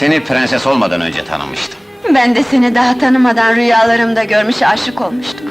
Seni prenses olmadan önce tanımıştım. Ben de seni daha tanımadan rüyalarımda görmüş aşık olmuştum.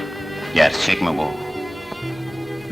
Gerçek mi bu?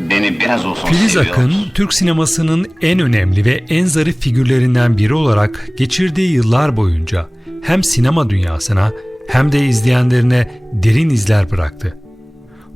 Beni biraz olsun Filiz Akın? Türk sinemasının en önemli ve en zarif figürlerinden biri olarak geçirdiği yıllar boyunca hem sinema dünyasına hem de izleyenlerine derin izler bıraktı.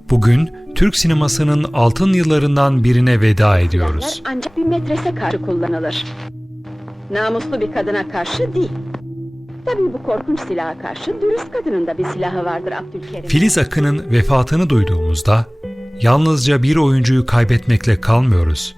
Bugün Türk sinemasının altın yıllarından birine veda ediyoruz. Ancak bir metrese karşı kullanılır. Namuslu bir kadına karşı değil. Tabii bu korkunç silaha karşı dürüst kadının da bir silahı vardır Abdülkerim. Filiz Akın'ın vefatını duyduğumuzda yalnızca bir oyuncuyu kaybetmekle kalmıyoruz.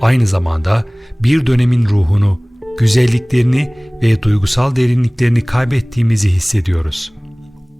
Aynı zamanda bir dönemin ruhunu, güzelliklerini ve duygusal derinliklerini kaybettiğimizi hissediyoruz.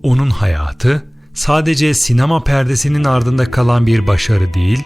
Onun hayatı sadece sinema perdesinin ardında kalan bir başarı değil,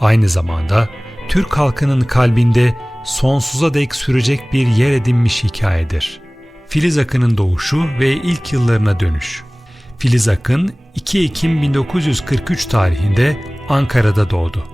aynı zamanda Türk halkının kalbinde sonsuza dek sürecek bir yer edinmiş hikayedir. Filiz Akın'ın doğuşu ve ilk yıllarına dönüş. Filiz Akın 2 Ekim 1943 tarihinde Ankara'da doğdu.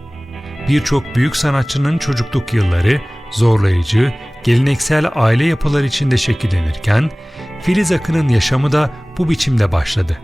Birçok büyük sanatçının çocukluk yılları zorlayıcı, geleneksel aile yapıları içinde şekillenirken Filiz Akın'ın yaşamı da bu biçimde başladı.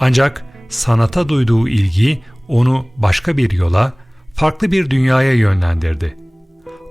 Ancak sanata duyduğu ilgi onu başka bir yola, farklı bir dünyaya yönlendirdi.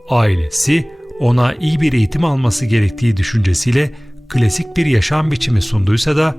Ailesi ona iyi bir eğitim alması gerektiği düşüncesiyle klasik bir yaşam biçimi sunduysa da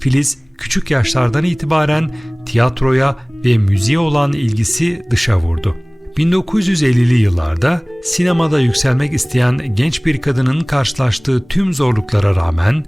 Filiz küçük yaşlardan itibaren tiyatroya ve müziğe olan ilgisi dışa vurdu. 1950'li yıllarda sinemada yükselmek isteyen genç bir kadının karşılaştığı tüm zorluklara rağmen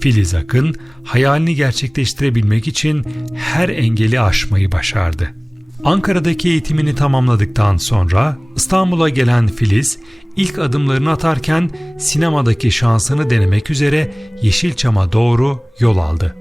Filiz Akın hayalini gerçekleştirebilmek için her engeli aşmayı başardı. Ankara'daki eğitimini tamamladıktan sonra İstanbul'a gelen Filiz ilk adımlarını atarken sinemadaki şansını denemek üzere Yeşilçam'a doğru yol aldı.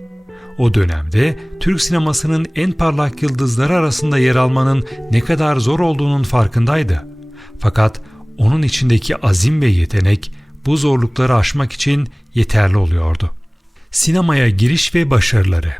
O dönemde Türk sinemasının en parlak yıldızları arasında yer almanın ne kadar zor olduğunun farkındaydı. Fakat onun içindeki azim ve yetenek bu zorlukları aşmak için yeterli oluyordu. Sinemaya giriş ve başarıları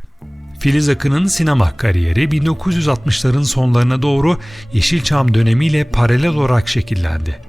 Filiz Akın'ın sinema kariyeri 1960'ların sonlarına doğru Yeşilçam dönemiyle paralel olarak şekillendi.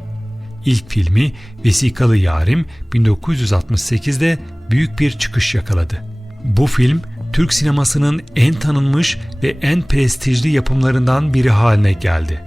İlk filmi Vesikalı Yarim 1968'de büyük bir çıkış yakaladı. Bu film Türk sinemasının en tanınmış ve en prestijli yapımlarından biri haline geldi.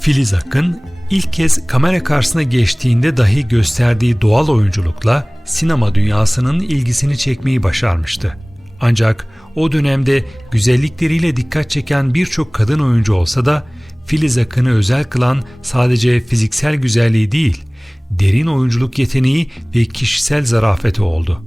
Filiz Akın ilk kez kamera karşısına geçtiğinde dahi gösterdiği doğal oyunculukla sinema dünyasının ilgisini çekmeyi başarmıştı. Ancak o dönemde güzellikleriyle dikkat çeken birçok kadın oyuncu olsa da Filiz Akın'ı özel kılan sadece fiziksel güzelliği değil, derin oyunculuk yeteneği ve kişisel zarafeti oldu.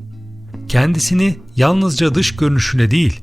Kendisini yalnızca dış görünüşüne değil,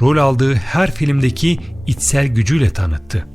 rol aldığı her filmdeki içsel gücüyle tanıttı.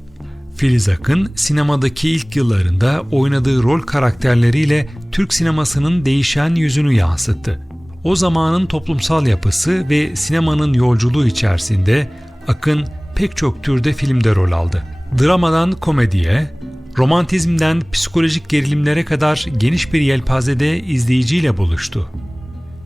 Filiz Akın sinemadaki ilk yıllarında oynadığı rol karakterleriyle Türk sinemasının değişen yüzünü yansıttı. O zamanın toplumsal yapısı ve sinemanın yolculuğu içerisinde Akın pek çok türde filmde rol aldı. Dramadan komediye, romantizmden psikolojik gerilimlere kadar geniş bir yelpazede izleyiciyle buluştu.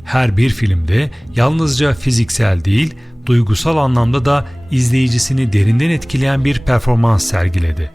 Her bir filmde yalnızca fiziksel değil, duygusal anlamda da izleyicisini derinden etkileyen bir performans sergiledi.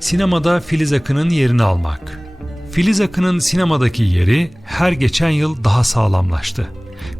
Sinemada Filiz Akın'ın yerini almak. Filiz Akın'ın sinemadaki yeri her geçen yıl daha sağlamlaştı.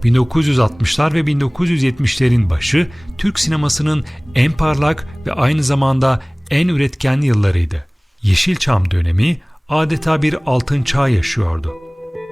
1960'lar ve 1970'lerin başı Türk sinemasının en parlak ve aynı zamanda en üretken yıllarıydı. Yeşilçam dönemi adeta bir altın çağ yaşıyordu.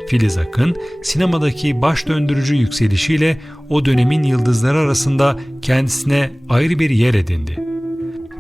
Filiz Akın sinemadaki baş döndürücü yükselişiyle o dönemin yıldızları arasında kendisine ayrı bir yer edindi.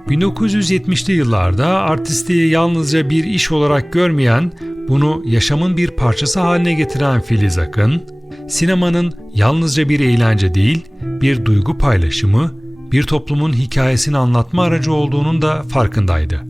1970'li yıllarda artistliği yalnızca bir iş olarak görmeyen, bunu yaşamın bir parçası haline getiren Filiz Akın, sinemanın yalnızca bir eğlence değil, bir duygu paylaşımı, bir toplumun hikayesini anlatma aracı olduğunun da farkındaydı.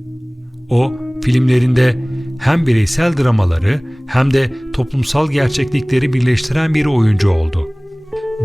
O, filmlerinde hem bireysel dramaları hem de toplumsal gerçeklikleri birleştiren bir oyuncu oldu.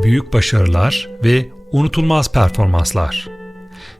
Büyük başarılar ve unutulmaz performanslar.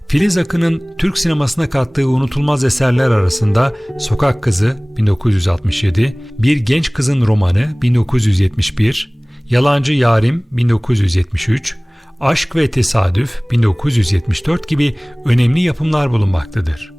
Filiz Akın'ın Türk sinemasına kattığı unutulmaz eserler arasında Sokak Kızı 1967, Bir Genç Kızın Romanı 1971, Yalancı Yarim 1973, Aşk ve Tesadüf 1974 gibi önemli yapımlar bulunmaktadır.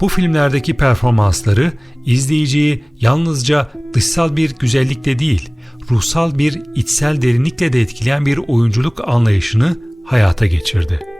Bu filmlerdeki performansları izleyiciyi yalnızca dışsal bir güzellikle değil, ruhsal bir içsel derinlikle de etkileyen bir oyunculuk anlayışını hayata geçirdi.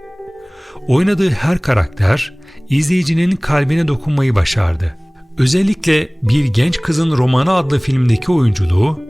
Oynadığı her karakter izleyicinin kalbine dokunmayı başardı. Özellikle Bir Genç Kızın Romanı adlı filmdeki oyunculuğu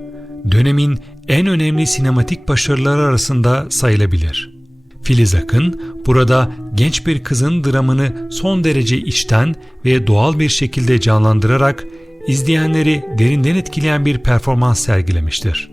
dönemin en önemli sinematik başarıları arasında sayılabilir. Filiz Akın burada genç bir kızın dramını son derece içten ve doğal bir şekilde canlandırarak izleyenleri derinden etkileyen bir performans sergilemiştir.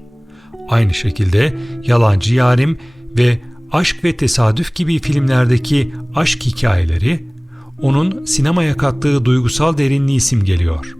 Aynı şekilde Yalancı Yarim ve Aşk ve Tesadüf gibi filmlerdeki aşk hikayeleri onun sinemaya kattığı duygusal derinliği simgeliyor.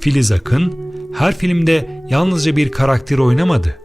Filiz Akın her filmde yalnızca bir karakter oynamadı.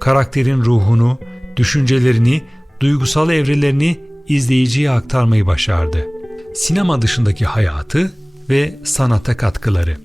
Karakterin ruhunu, düşüncelerini, duygusal evrelerini izleyiciye aktarmayı başardı. Sinema dışındaki hayatı ve sanata katkıları.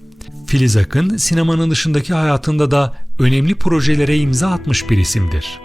Filiz Akın sinemanın dışındaki hayatında da önemli projelere imza atmış bir isimdir.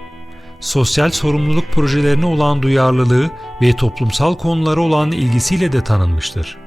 Sosyal sorumluluk projelerine olan duyarlılığı ve toplumsal konulara olan ilgisiyle de tanınmıştır.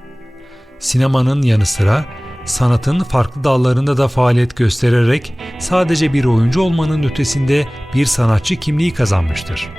Sinemanın yanı sıra sanatın farklı dallarında da faaliyet göstererek sadece bir oyuncu olmanın ötesinde bir sanatçı kimliği kazanmıştır.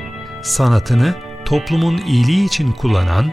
Sanatını toplumun iyiliği için kullanan,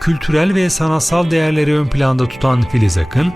kültürel ve sanatsal değerleri ön planda tutan Filiz Akın,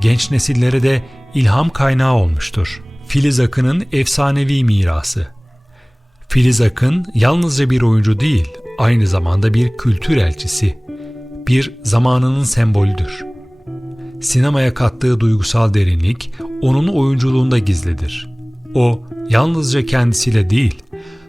genç nesillere de ilham kaynağı olmuştur. Filiz Akın'ın efsanevi mirası Filiz Akın yalnızca bir oyuncu değil, aynı zamanda bir kültür elçisi, bir zamanının sembolüdür. Sinemaya kattığı duygusal derinlik onun oyunculuğunda gizlidir. O yalnızca kendisiyle değil,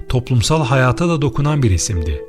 toplumsal hayata da dokunan bir isimdi.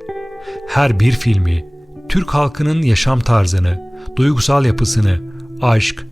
Her bir filmi, Türk halkının yaşam tarzını, duygusal yapısını, aşk,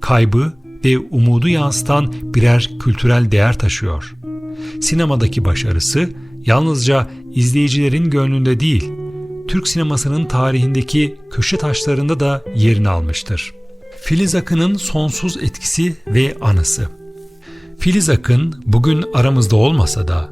kaybı ve umudu yansıtan birer kültürel değer taşıyor. Sinemadaki başarısı yalnızca izleyicilerin gönlünde değil, Türk sinemasının tarihindeki köşe taşlarında da yerini almıştır. Filiz Akın'ın sonsuz etkisi ve anısı. Filiz Akın bugün aramızda olmasa da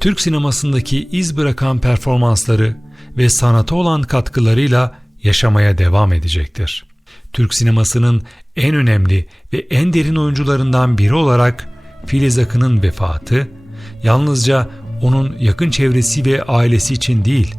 Türk sinemasındaki iz bırakan performansları ve sanata olan katkılarıyla yaşamaya devam edecektir. Türk sinemasının en önemli ve en derin oyuncularından biri olarak Filiz Akın'ın vefatı yalnızca onun yakın çevresi ve ailesi için değil,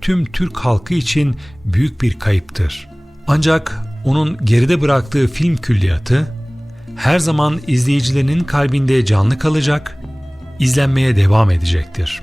tüm Türk halkı için büyük bir kayıptır. Ancak onun geride bıraktığı film külliyatı her zaman izleyicilerinin kalbinde canlı kalacak, izlenmeye devam edecektir.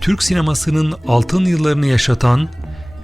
Türk sinemasının altın yıllarını yaşatan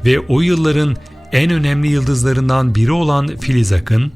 ve o yılların en önemli yıldızlarından biri olan Filiz Akın,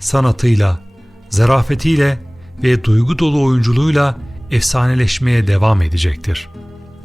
sanatıyla, zarafetiyle ve duygu dolu oyunculuğuyla efsaneleşmeye devam edecektir.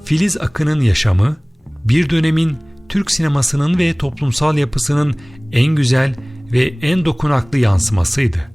Filiz Akın'ın yaşamı, bir dönemin Türk sinemasının ve toplumsal yapısının en güzel ve en dokunaklı yansımasıydı.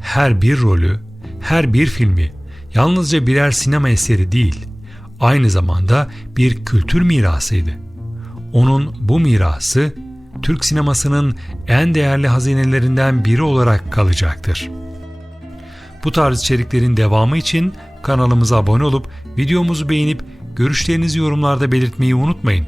Her bir rolü, her bir filmi yalnızca birer sinema eseri değil, aynı zamanda bir kültür mirasıydı. Onun bu mirası Türk sinemasının en değerli hazinelerinden biri olarak kalacaktır. Bu tarz içeriklerin devamı için kanalımıza abone olup videomuzu beğenip görüşlerinizi yorumlarda belirtmeyi unutmayın.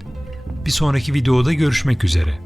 Bir sonraki videoda görüşmek üzere.